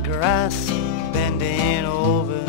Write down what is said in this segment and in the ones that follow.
grass, bending over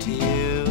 to you.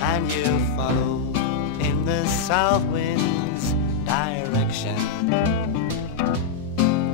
And you follow in the south wind's direction.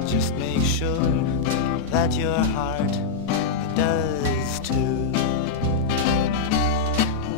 Just make sure that your heart does too.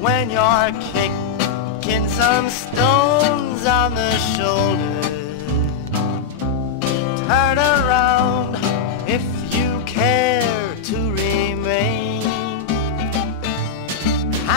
When you're kicking some stones on the shoulder.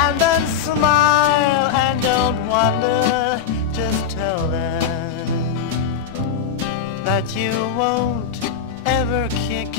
And then smile and don't wonder, just tell them that you won't ever kick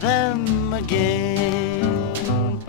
them again.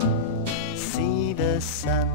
See the sun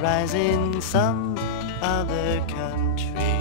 rise in some other country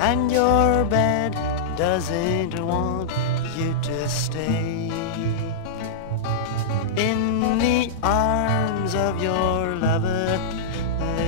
and your bed doesn't want you to stay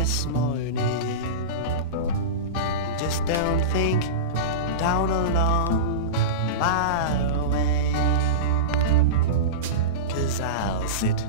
this morning. Just don't think down along my way. Cause I'll sit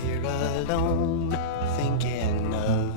here alone thinking of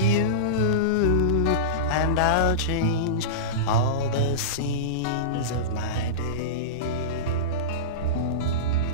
you and I'll change all the scenes of my day.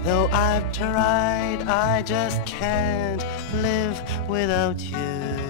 Though I've tried, I just can't live without you.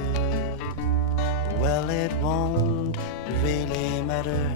Well, it won't really matter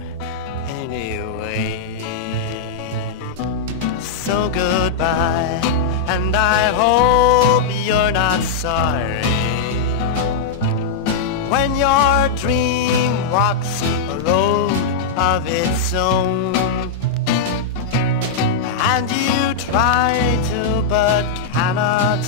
anyway. So goodbye, and I hope you're not sorry. When your dream walks a road of its own and you try to but cannot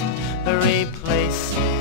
replace it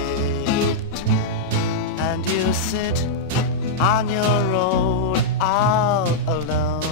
you sit on your road all alone